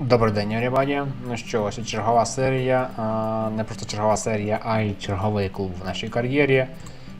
Добрий день, Рібаді. Ну що, ось чергова серія. А, не просто чергова серія, а й черговий клуб в нашій кар'єрі.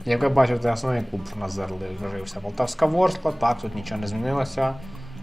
Як ви бачите, основний клуб у нас залишився Полтавська Ворскла, так, тут нічого не змінилося.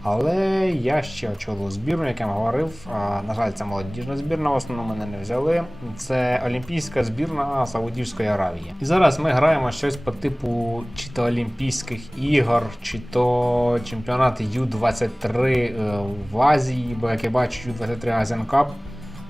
Але я ще очолив збірну, як я вам говорив. На жаль, це молодіжна збірна, в основному мене не взяли. Це Олімпійська збірна Саудівської Аравії. І зараз ми граємо щось по типу чи то Олімпійських ігор, чи то чемпіонати Ю-23 е, в Азії, бо як я бачу, Ю-23 Asian Cup,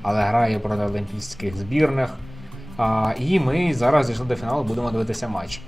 але грає проти олімпійських збірних. І ми зараз дійшли до фіналу, будемо дивитися матч.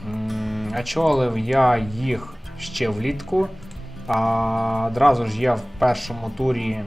Очолив я їх ще влітку. А, одразу ж я в першому турі.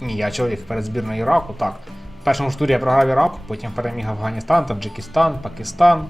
Ні, я очолив їх перед збірною Іраку. Так. В першому ж турі я програв Ірак, потім переміг Афганістан, Таджикистан, Пакистан.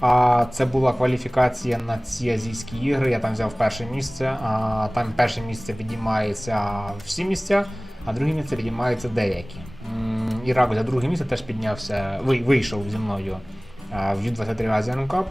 А це була кваліфікація на ці азійські ігри. Я там взяв перше місце. А там перше місце підіймається всі місця, а друге місце підіймаються деякі. Ірак за друге місце теж піднявся, вийшов зі мною в Ю-23 Asian Cup.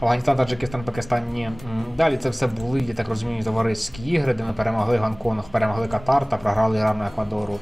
Афганістан, Таджикистан, Пакистан ні. Далі це все були, я так розумію, товариські ігри, де ми перемогли Гонконг, перемогли Катар та програли Ірану Еквадору.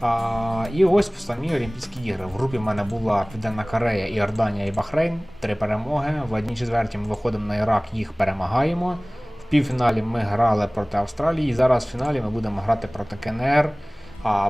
А, і ось самі Олімпійські ігри. В групі в мене була Південна Корея, Іорданія і Бахрейн. Три перемоги. В одній четвертій ми виходимо на Ірак, їх перемагаємо. В півфіналі ми грали проти Австралії. І зараз в фіналі ми будемо грати проти КНР.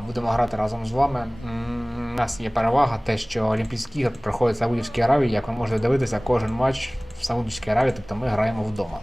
Будемо грати разом з вами. У нас є перевага, те, що Олімпійські ігри проходять в Саудівській Аравії. Як ви можете дивитися, кожен матч в Саудівській Аравії, тобто ми граємо вдома.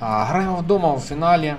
Граємо вдома в фіналі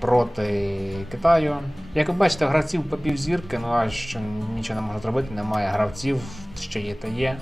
проти Китаю. Як ви бачите, гравців по півзірки, ну а що нічого не можна зробити, немає гравців, що є, то є.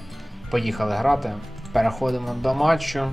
Поїхали грати. Переходимо до матчу.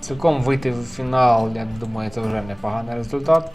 Цілком вийти в фінал, я думаю, це вже непоганий результат.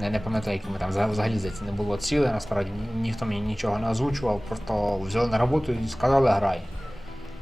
Не, не пам'ятаю, які ми там взаг- взагалі здається, не було цілей, насправді ні- ніхто мені нічого не озвучував, просто взяли на роботу і сказали грай.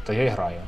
То я і граю.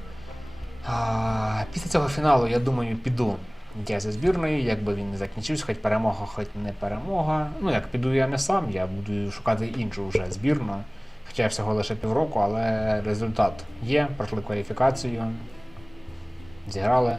А, після цього фіналу, я думаю, піду я зі збірної, якби він не закінчився, хоч перемога, хоч не перемога. Ну, як піду я не сам, я буду шукати іншу вже збірну. Хоча всього лише півроку, але результат є, пройшли кваліфікацію, зіграли.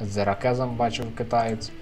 З Іракезом бачив китаєць.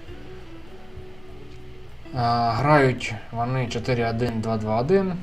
Грають вони 4-1-2-2-1.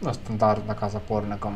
Ну, стандарт наказ опорником.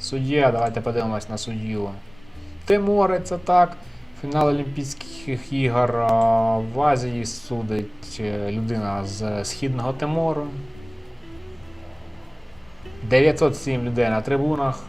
Суддя, давайте подивимось на суддю. Тимори, це так. Фінал Олімпійських ігор в Азії судить е, людина з Східного Тимору. 907 людей на трибунах.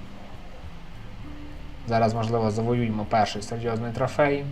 Зараз, можливо, завоюємо перший серйозний трофей.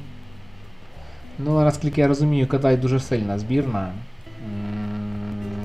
Ну, наскільки я розумію, Китай дуже сильна збірна.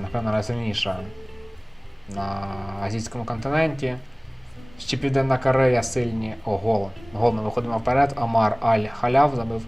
Напевно, найсильніша на азійському континенті. Ще Південна Корея сильні. О, гол. Гол ми виходимо вперед. Амар Аль Халяв забив.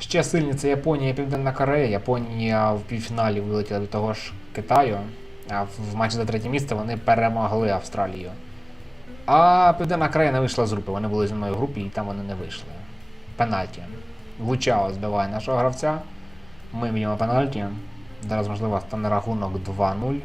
Ще сильні це Японія і Південна Корея. Японія в півфіналі вилетіла до того ж Китаю. А в матчі за третє місце вони перемогли Австралію. А Південна Корея не вийшла з групи. Вони були зі мною в групі і там вони не вийшли. Пенальті. Лучао збиває нашого гравця. Ми б'ємо пенальті. Зараз, можливо, стане рахунок 2-0.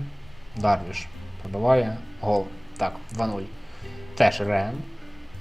Дарвіш пробиває. Гол. Так, 2-0. Теж Рен.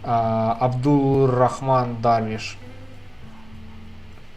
А, Абдуррахман Дарвіш.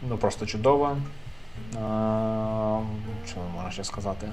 Ну, просто чудово. А, що можна ще сказати?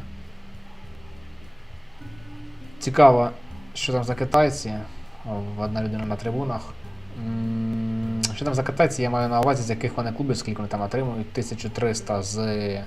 Цікаво, що там за китайці. Одна людина на трибунах. Що там за китайці, я маю на увазі, з яких вони клубів, скільки вони там отримують. 1300 з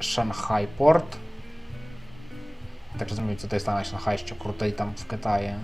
Шанхай Порт. Так розумію, це той самий Шанхай, що крутий там в Китаї.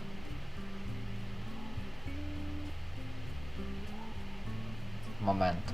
Момент.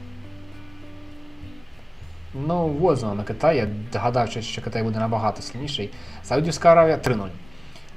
Ну, знову на Китай. Я гадав, що- що Китай буде набагато сильніший. Саудівська Аравія 3-0.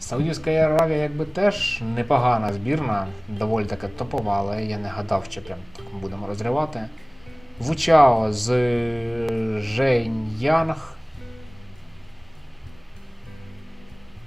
Саудівська Аравія якби теж непогана збірна, доволі таки топова, але я не гадав, що прям так будемо розривати. Вучао з Жейн'янг.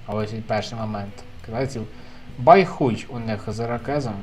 А ось і перший момент. Китайців. Байхуй у них з Іракезом.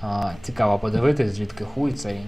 А, цікаво подивитись, звідки хуй цей.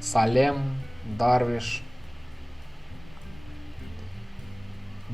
Салем, Дарвіш.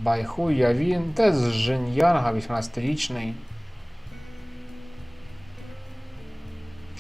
Байхуй, а він теж з Женьянга, 18-річний.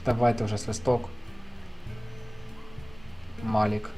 Давайте вже свисток. Малік.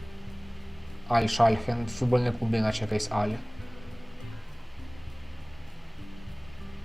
Аль Шальхен, футбольний клуб, наче якийсь Аль.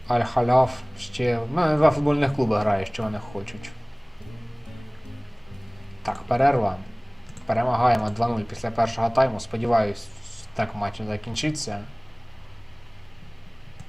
Аль Халяф, ще. В мене два футбольних клуби грає, що вони хочуть. Так, перерва. Перемагаємо 2-0 після першого тайму. Сподіваюсь, так матч закінчиться.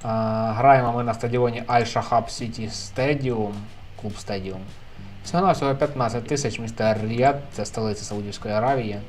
Граємо ми на стадіоні Аль Шахаб Сіті Стедіум. Клуб Стедіум. Всього всього 15 тисяч міста Ріад, це столиця Саудівської Аравії.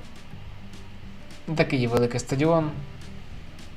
Ну, Такий великий стадіон.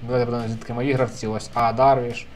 Давайте будемо звідки мої гравці. Ось А Дарвіш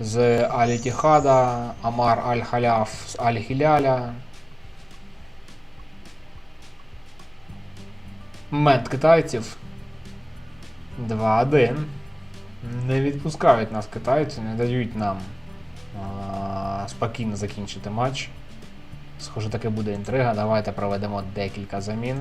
з Алі Тіхада, Амар Аль Халяф з Аль Хіляля. Мед китайців. 2-1. Не відпускають нас китайці, не дають нам а, спокійно закінчити матч. Схоже, таки буде інтрига. Давайте проведемо декілька замін.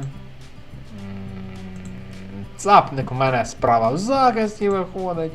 Цапник в мене справа в захисті виходить.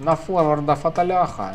На форварда Фаталяха.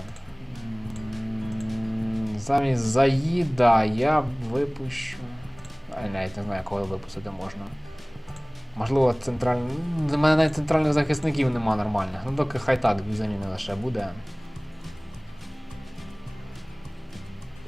Замість заїда я випущу. А, навіть не знаю, кого випустити можна. Можливо, центральний. У мене навіть центральних захисників нема нормальних. Ну доки хай так, дві заміни лише буде.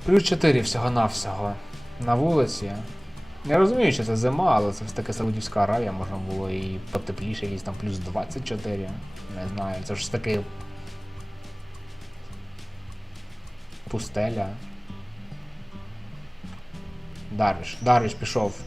Плюс 4 всього-навсього на вулиці. Я розумію, що це зима, але це все таки Саудівська Аравія, можна було і потепліше, якісь там плюс 24. Не знаю, це ж таки. Пустеля. Дарвіш. Дарвіш пішов.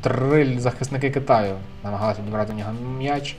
Три захисники Китаю намагалися відібрати у нього м'яч.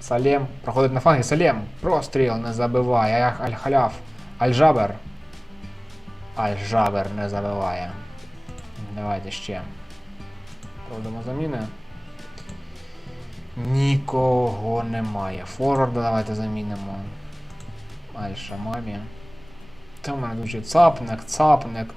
Салем проходить на фланги. Салем. Простріл не забиває. Ах, Аль-Халяф. Аль-Жабер. Аль-Жабер не забиває. Давайте ще. Проведемо заміни. Нікого немає. Форварда давайте замінимо. Аль-Шамамі. Там у мене дуже цапник, цапник.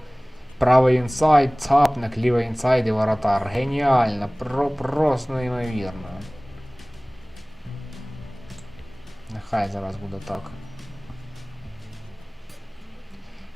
Правий інсайд, цапник, лівий інсайд і воротар. Геніально, про, просто неймовірно. Нехай зараз буде так.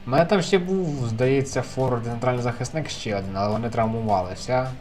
У мене там ще був, здається, форвард центральний захисник ще один, але вони травмувалися.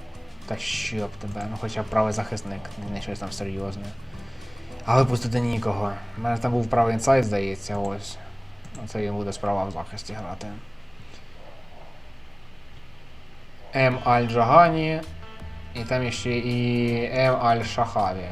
Та що б тебе, ну хоча правий захисник, не щось там серйозне. А випустити нікого. У мене там був правий інсайд, здається, ось. Оце він буде справа в захисті грати. М. Аль Джагані. І там ще і М. Аль Шахаві.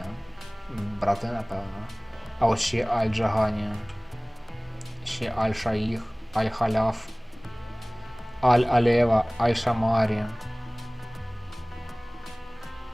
Брати, напевно. А ось ще Аль Джагані. Ще Аль Шаїх, Аль Халяф, Аль Алева, Аль Шамарі.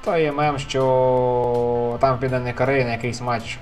То є мем, що там в Південній Кореї на якийсь матч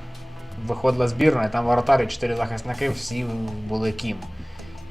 виходила збірна, і там воротарі, чотири захисники, всі були Кім.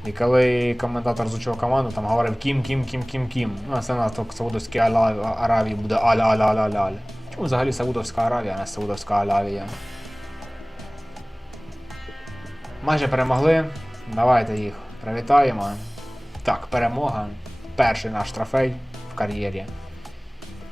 І коли коментатор звучав команду, там говорив Кім, Кім, Кім, Кім, Кім. Ну, це на Саудовській Аравії буде Аль. Чому взагалі Саудовська Аравія, а не Саудовська Аравія? Майже перемогли. Давайте їх привітаємо. Так, перемога. Перший наш трофей в кар'єрі.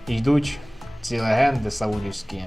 Йдуть ці легенди саудівські.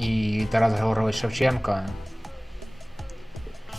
І Тарас Георгійович Шевченко.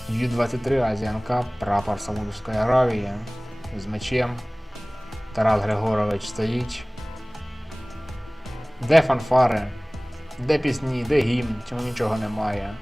Ю-23 Азіан Кап, прапор Саудовської Аравії з мечем. Тарас Григорович стоїть. Де фанфари? Де пісні, де гімн, чому нічого немає.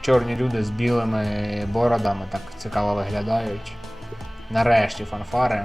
Чорні люди з білими бородами так цікаво виглядають. Нарешті фанфари.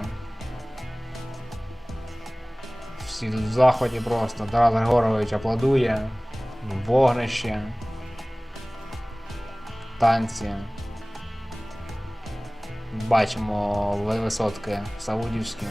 Всі в захваті просто. Тарас Григорович аплодує. Вогнище. Танці. Бачимо висотки саудівські.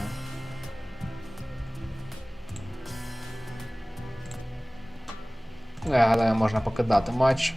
Я гадаю, можна покидати матч.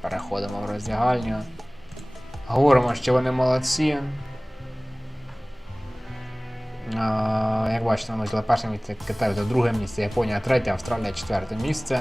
Переходимо в роздягальню. Говоримо, що вони молодці. А, як бачите, ми взяли перше місце, Китай взяв друге місце, Японія третє, Австралія четверте місце.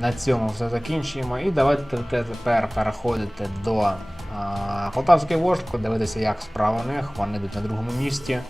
На цьому все закінчуємо. І давайте тепер переходити до а, Полтавської Ворску, дивитися, як справа у них. Вони йдуть на другому місці.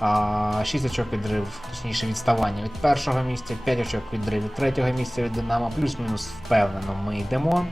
А, 6 очок відрив, точніше відставання від першого місця, 5 очок відрив від третього місця від Динамо, плюс-мінус впевнено ми йдемо.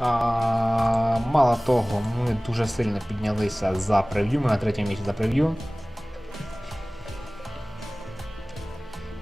А, мало того, ми дуже сильно піднялися за прев'ю, ми на третьому місці за прев'ю.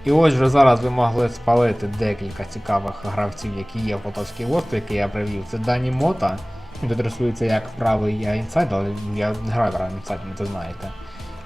І ось вже зараз ви могли спалити декілька цікавих гравців, які є в Полтавській Ворсті, які я привів. Це Дані Мота. Він тут рисується як правий я інсайд, але я не граю в інсайд, ви знаєте.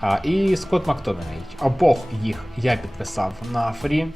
А, і Скотт Мактоміней. Обох їх я підписав на фрі.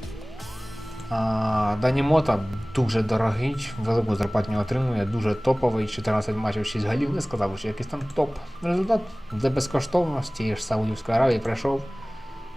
А, Дані Мота дуже дорогий, велику зарплатню отримує, дуже топовий, 14 матчів, 6 голів, не сказав, що якийсь там топ. Результат за безкоштовно з тієї ж Саудівської Аравії прийшов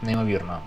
неймовірно.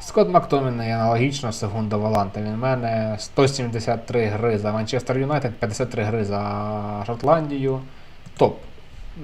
Скотт Мактоміней аналогічно, Сегунда Валанта. Він в мене 173 гри за Манчестер Юнайтед, 53 гри за Шотландію. Топ.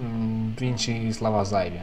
М, Інші слова зайві.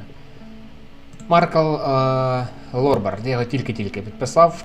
Маркл е, Лорбер, я його тільки-тільки підписав.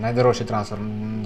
Найдорожчий трансфер,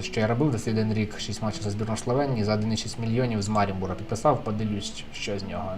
що я робив за один рік, 6 матчів за збірну Словенії, за 1,6 мільйонів з Марінбура підписав, подивлюсь, що з нього.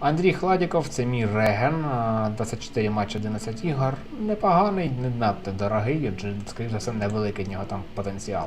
Андрій Хладіков, це мій реген, 24 матчі, 11 ігор. Непоганий, не надто дорогий, адже, скоріш за все, невеликий в нього там потенціал.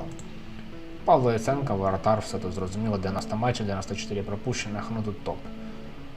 Павло Яценко, воротар, все тут зрозуміло, 90 матчів, 94 пропущених, ну тут топ.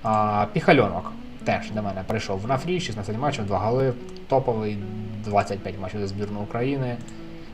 А, Піхальонок теж до мене прийшов на фрі, 16 матчів, 2 голи, топовий, 25 матчів за збірну України.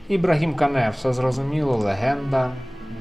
Ібрагім Кане, все зрозуміло, легенда.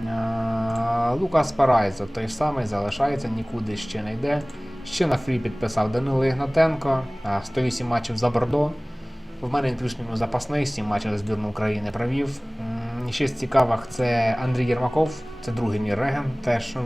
А, Лукас Парайзо той самий залишається, нікуди ще не йде. Ще на фрі підписав Данило Ігнатенко, 108 матчів за Бордо. В мене плюс-мінус запасний, 7 матчів за збірну України провів. Ще з цікавих це Андрій Єрмаков, це другий мій реген. Теж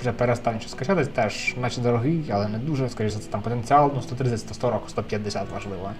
вже перестань щось скачатись, теж наче дорогий, але не дуже. Скоріше, це там потенціал, ну 130, 140, 150 важливо,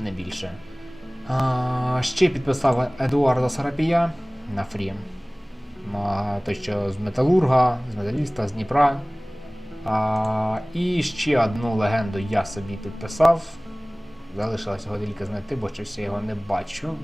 не більше. А, ще підписав Едуарда Сарапія на фрі. Ну, той, що з Металурга, з Металіста, з Дніпра. А, і ще одну легенду я собі підписав. Залишилось його тільки знайти, бо щось я його не бачу.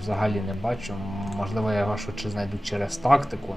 Взагалі не бачу. Можливо, я його швидше знайду через тактику.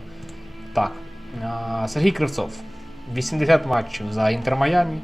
Так. А, Сергій Кривцов. 80 матчів за Інтер Майамі.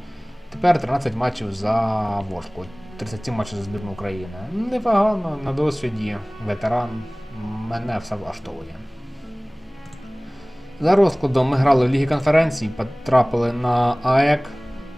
Тепер 13 матчів за Ворсклу. 37 матчів за збірну України. Непогано, на досвіді, ветеран. Мене все влаштовує. За розкладом ми грали в Лігі конференцій, потрапили на АЕК.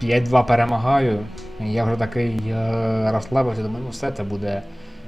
5-2 перемагаю. Я вже такий е, розслабився, думаю, ну все, це буде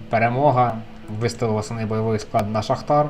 перемога. Виставив основний бойовий склад на Шахтар.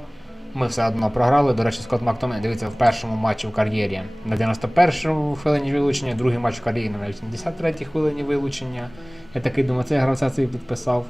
Ми все одно програли. До речі, Скотт Мактомен дивиться в першому матчі в кар'єрі на 91-му хвилині вилучення, другий матч в кар'єрі на 83-й хвилині вилучення. Я такий думаю, це я гравця цей підписав.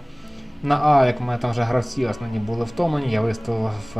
На А, як у мене там вже гравці основні були втомлені, я виставив е,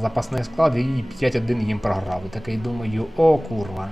запасний склад і 5-1 їм програв. І такий думаю, о курва.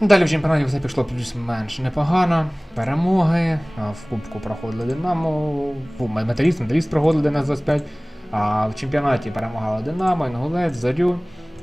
Далі в чемпіонаті все пішло плюс-менш непогано. Перемоги. В Кубку проходили Динамо. Металіст, Металіст проходили 11-25. А в чемпіонаті перемагали Динамо, Інгулець, Зарю.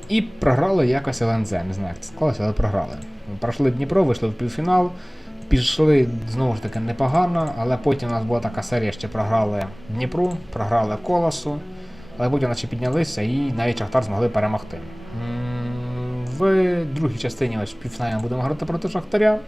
І програли якось ЛНЗ. Не знаю, як це склалося, але програли. Пройшли Дніпро, вийшли в півфінал. Пішли знову ж таки непогано, але потім у нас була така серія, ще програли Дніпру, програли Колосу, але потім наче піднялися і навіть Шахтар змогли перемогти. В другій частині ось півфіналі ми будемо грати проти Шахтаря.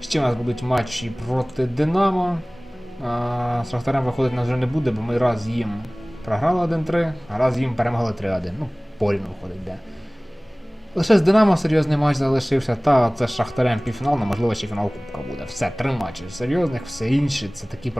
Ще у нас будуть матчі проти Динамо. А, З Шахтарем виходить нас вже не буде, бо ми раз їм програли 1-3, а раз їм перемогли 3-1. Ну, порівну виходить, де. Лише з Динамо серйозний матч залишився, та це з Шахтарем півфінал, ну, можливо, ще фінал Кубка буде. Все, три матчі серйозних, все інше. Це такі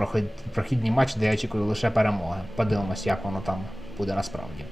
прохідні матчі, де я очікую лише перемоги. Подивимось, як воно там буде насправді.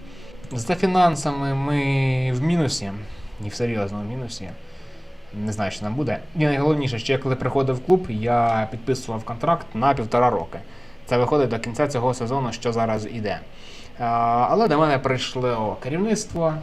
За фінансами ми в мінусі, і в серйозному мінусі. Не знаю, що нам буде. І найголовніше, що я коли приходив в клуб, я підписував контракт на півтора роки. Це виходить до кінця цього сезону, що зараз іде. Але до мене прийшло керівництво,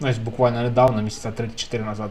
ось буквально недавно, місяця 3-4 назад,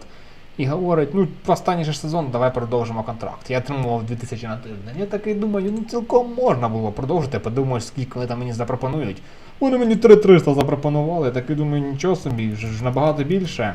і говорить: ну, останній же сезон, давай продовжимо контракт. Я отримував 2000 на тиждень. Я такий думаю, ну цілком можна було продовжити, подумаю, скільки вони там мені запропонують. Вони мені 3300 запропонували, я такий думаю, нічого собі, ж набагато більше,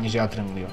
ніж я отримую.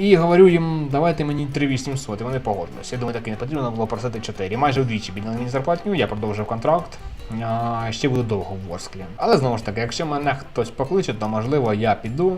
І говорю їм, давайте мені 3800, і вони погодилися. Я думаю, таки не потрібно було просити 4. Майже вдвічі підняли мені зарплатню, я продовжив контракт. А, ще буду довго в Ворсклі. Але знову ж таки, якщо мене хтось покличе, то можливо я піду.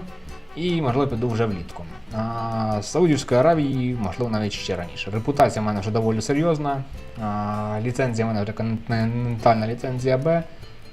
І можливо піду вже влітку. А, з Саудівської Аравії, можливо, навіть ще раніше. Репутація в мене вже доволі серйозна. А, ліцензія в мене вже континентальна ліцензія Б.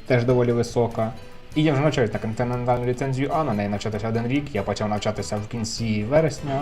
теж доволі висока. І я вже навчаюсь на континентальну ліцензію А, на неї навчатися один рік. Я почав навчатися в кінці вересня,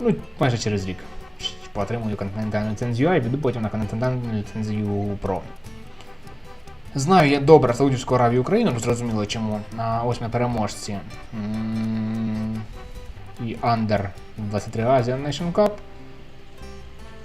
ну, майже через рік. Отримую континентальну ліцензію А і піду потім на континентальну ліцензію Про. Знаю я добре Саудівську Аравію Україну, ну зрозуміло чому. На ось ми переможці. І Under 23 Asian Nation Cup.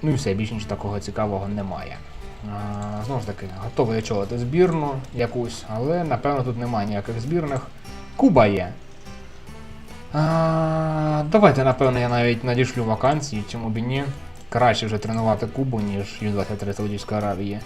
Ну і все, більше нічого такого цікавого немає. Знову ж таки, готовий очолити збірну якусь, але напевно тут немає ніяких збірних. Куба є. А, давайте, напевно, я навіть надішлю вакансії, чому б ні. Краще вже тренувати Кубу, ніж Ю-23 Саудівської Аравії.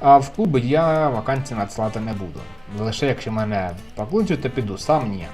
А в клуби я вакансії надсилати не буду. Лише якщо мене покличуть, то піду, сам ні.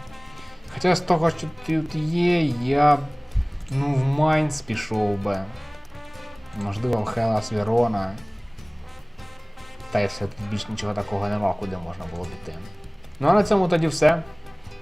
Хоча з того, що тут є, я ну, в Майнц пішов би. Можливо, в Хелас Вірона. Та й все, більш нічого такого нема, куди можна було піти. Ну а на цьому тоді все.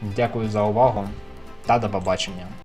Дякую за увагу та до побачення.